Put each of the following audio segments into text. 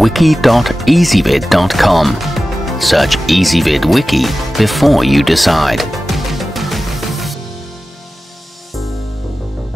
wiki.ezvid.com. Search Ezvid Wiki before you decide.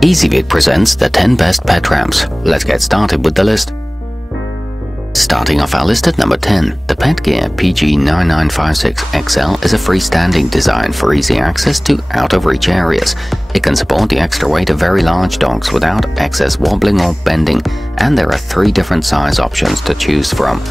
Ezvid presents the 10 best pet ramps. Let's get started with the list. Starting off our list at number 10, the Petgear PG9956XL is a freestanding design for easy access to out-of-reach areas. It can support the extra weight of very large dogs without excess wobbling or bending, and there are three different size options to choose from.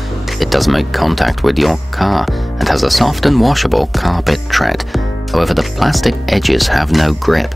It does make contact with your car and has a soft and washable carpet tread. However, the plastic edges have no grip.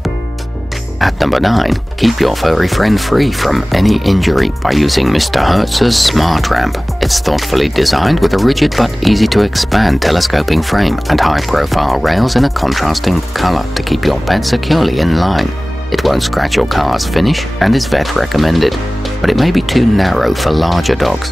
At number 9, keep your furry friend free from any injury by using Mr. Herzher's Smart Ramp. It's thoughtfully designed with a rigid but easy to expand telescoping frame and high profile rails in a contrasting color to keep your pet securely in line. It won't scratch your car's finish and is vet recommended, but it may be too narrow for larger dogs.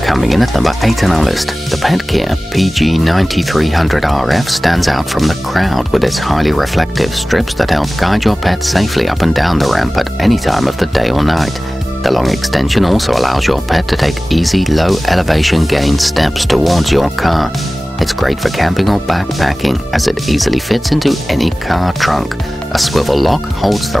Coming in at number 8 on our list, the Petgear PG9300RF stands out from the crowd with its highly reflective strips that help guide your pet safely up and down the ramp at any time of the day or night. The long extension also allows your pet to take easy, low elevation gain steps towards your car. It's great for camping or backpacking as it easily fits into any car trunk. A swivel lock holds the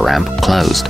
ramp closed.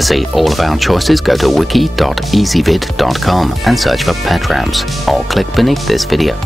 To see all of our choices, go to wiki.ezvid.com and search for pet ramps, or click beneath this video.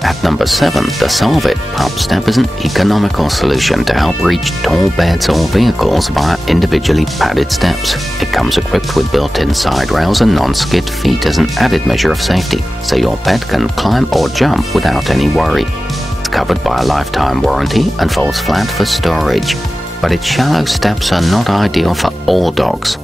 At number 7, the Solvit Pup Step is an economical solution to help reach tall beds or vehicles via individually padded steps. It comes equipped with built-in side rails and non-skid feet as an added measure of safety, so your pet can climb or jump without any worry It's covered by a lifetime warranty and folds flat for storage, but its shallow steps are not ideal for all dogs.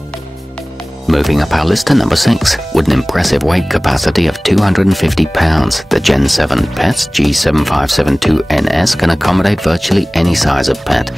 Moving up our list to number 6, with an impressive weight capacity of 250 pounds, the Gen 7 Pets G7572NS can accommodate virtually any size of pet.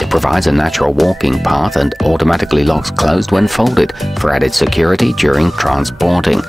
It provides a natural walking path and automatically locks closed when folded for added security during transporting.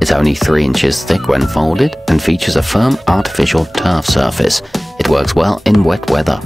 It's only 3 inches thick when folded and features a firm artificial turf surface. It works well in wet weather.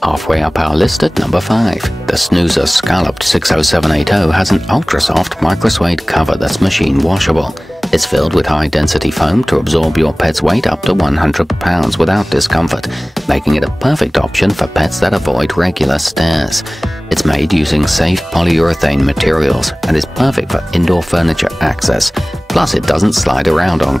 Halfway up our list at number 5, the Snoozer Scalloped 60780 has an ultra-soft microsuede cover that's machine washable. It's filled with high-density foam to absorb your pet's weight up to 100 pounds without discomfort, making it a perfect option for pets that avoid regular stairs. It's made using safe polyurethane materials and is perfect for indoor furniture access, plus it doesn't slide around on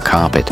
carpet.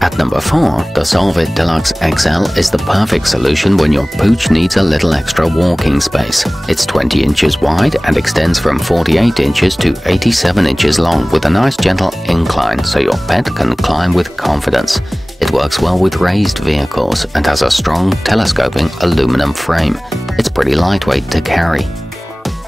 At number 4, the Solvit Deluxe XL is the perfect solution when your pooch needs a little extra walking space. It's 20 inches wide and extends from 48 inches to 87 inches long with a nice gentle incline so your pet can climb with confidence. It works well with raised vehicles and has a strong telescoping aluminum frame. It's pretty lightweight to carry.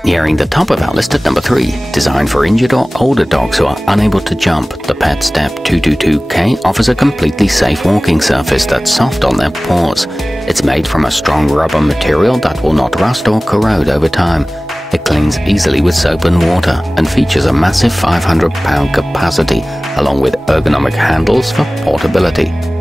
Nearing the top of our list at number 3, designed for injured or older dogs who are unable to jump, the Pet Step 222K offers a completely safe walking surface that's soft on their paws. It's made from a strong rubber material that will not rust or corrode over time. It cleans easily with soap and water and features a massive 500 pound capacity along with ergonomic handles for portability.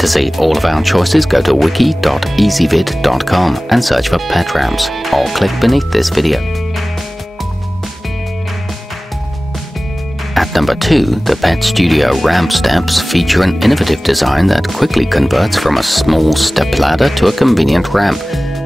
To see all of our choices, go to wiki.ezvid.com and search for pet ramps or click beneath this video. At number 2, the Pet Studio ramp steps feature an innovative design that quickly converts from a small step ladder to a convenient ramp.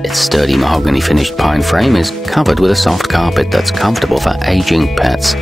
Its sturdy mahogany finished pine frame is covered with a soft carpet that's comfortable for aging pets.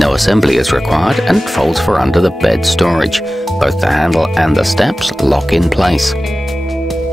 No assembly is required and folds for under the bed storage. Both the handle and the steps lock in place.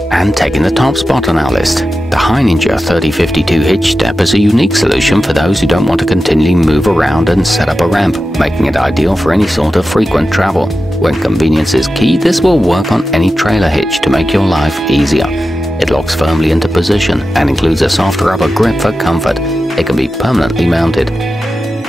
And taking the top spot on our list, the Heininger 3052 hitch step is a unique solution for those who don't want to continually move around and set up a ramp, making it ideal for any sort of frequent travel. When convenience is key, this will work on any trailer hitch to make your life easier. It locks firmly into position and includes a soft rubber grip for comfort. It can be permanently mounted.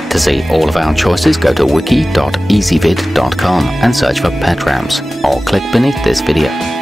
To see all of our choices, go to wiki.ezvid.com and search for pet ramps, or click beneath this video.